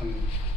참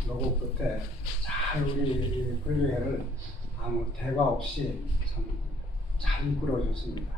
노고 끝에 잘 우리 불교회를 아무 대과 없이 참 잘 이끌어줬습니다.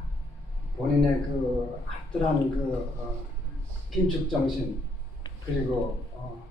본인의 그 아뜰한 그 어, 긴축 정신 그리고 어,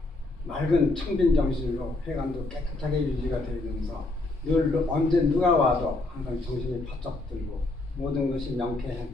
맑은 청빈 정신으로 회관도 깨끗하게 유지가 되면서 늘 언제 누가 와도 항상 정신이 바짝 들고 모든 것이 명쾌한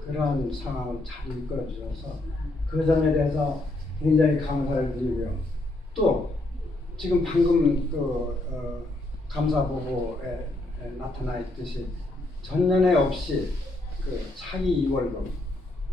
그런 상황을 잘 이끌어 주셔서 그 점에 대해서 굉장히 감사를 드리고요. 또 지금 방금 그 어, 감사 보고에 에 나타나 있듯이 전년에 없이 그 차기 2월금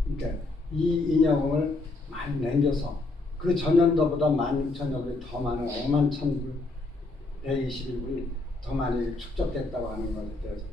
그러니까 이 인여금을 많이 남겨서 그 전년도보다 16,000여불이 더 많은 5만 1,000불 121불이 더 많이 축적됐다고 하는 것에 대해서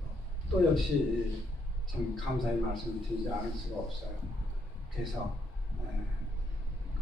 또 역시 참 감사의 말씀을 드리지 않을 수가 없어요. 그래서 에,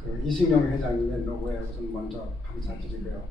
그 이승용 회장님의 노고에 우선 먼저 감사드리고요.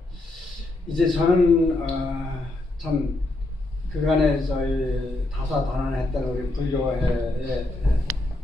이제 저는 어, 참 그간에 저희 다사다난했던 우리 불교회의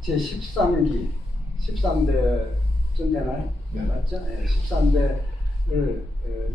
제 13기 13대쯤 되나요? 네. 맞죠? 예, 13대를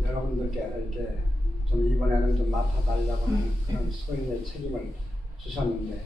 여러분들께 이렇게 좀 이번에는 좀 맡아달라고 하는 그런 소인의 책임을 주셨는데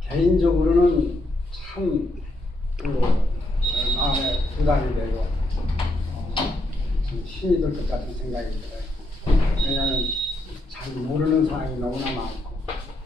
개인적으로는 참 그, 마음에 부담이 되고 어, 참 힘이 들 것 같은 생각이 들어요. 왜냐하면 잘 모르는 사람이 너무나 많고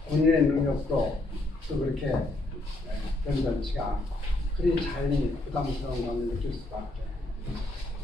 본인의 능력도 또 그렇게 예, 변변치가 않고 그리 자연히 부담스러운 감을 느낄 수밖에.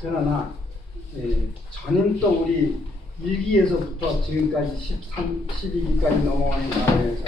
그러나 이 전임 또 우리 1기에서부터 지금까지 13, 12기까지 넘어오는 과정에서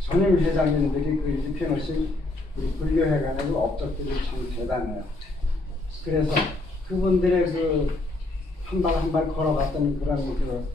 전임 회장님들이 그 입혀놓으신 우리 불교회관의 그 업적들이 참 대단해요. 그래서 그분들의 그 한 발 한 발 걸어갔던 그런 그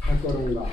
발걸음과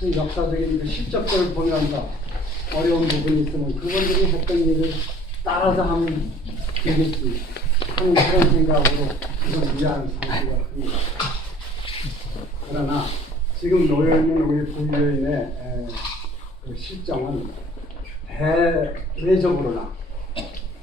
그 역사적인 그 실적들을 보면서 어려운 부분이 있으면 그분들이 했던 일을 따라서 하면 되겠지 하는 그런 생각으로 그런 위안 상태가 큽니다. 그러나 지금 놓여있는 우리 불교인의 에, 그 실정은 대외적으로나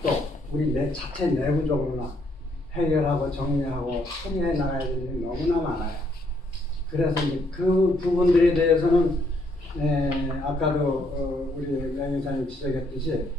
또 우리 내 자체 내부적으로나 해결하고 정리하고 처리해 나가야 될 일이 너무나 많아요. 그래서 그 부분들에 대해서는 에, 아까도 어, 우리 명의사님 지적했듯이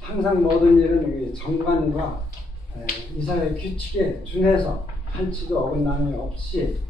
항상 모든 일은 이 정관과 에, 이사의 규칙에 준해서 한치도 어긋남이 없이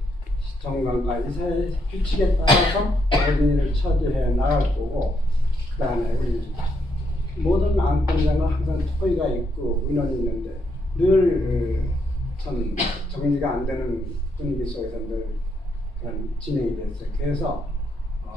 정관과 이사의 규칙에 따라서 모든 일을 처리해 나갈 거고 그 다음에 우리 모든 안건장은 항상 토의가 있고 의논이 있는데 늘참 정리가 안 되는 분위기 속에서 늘 그런 진행이 됐어요. 그래서 어,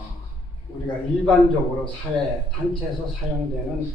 우리가 일반적으로 사회 단체에서 사용되는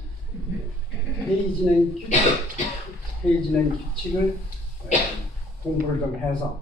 회의 진행 규칙, 회의 진행 규칙을 에, 공부를 좀 해서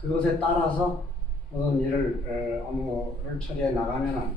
그것에 따라서 어떤 일을 에, 업무를 처리해 나가면은 어,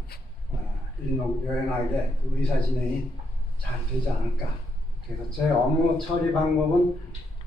일목요연하게 그 의사 진행이 잘 되지 않을까. 그래서 제 업무 처리 방법은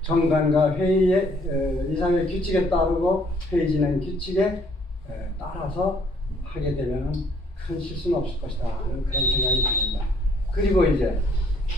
정관과 회의의 에, 이상의 규칙에 따르고 회의 진행 규칙에 에, 따라서 하게 되면 큰 실수는 없을 것이다 그런 생각이 듭니다. 그리고 이제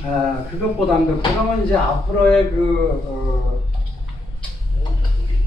아, 그것보다도 그러면 이제 앞으로의 그 어,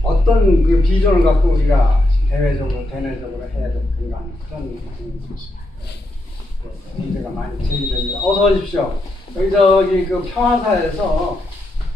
어떤 그 비전을 갖고 우리가 대외적으로 대내적으로 해야 될 그런 음, 어, 문제가 많이 제기됩니다. 어서 오십시오. 여기 저기 그 평화사에서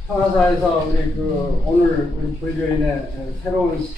평화사에서 우리 그 오늘 우리 불교인의 새로운 시-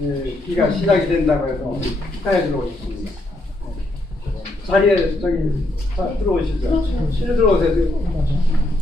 이 기가 시작이 된다고 해서 축하해 주러 오셨습니다. 자리에 저기 자, 들어오시죠. 실로 들어오세요.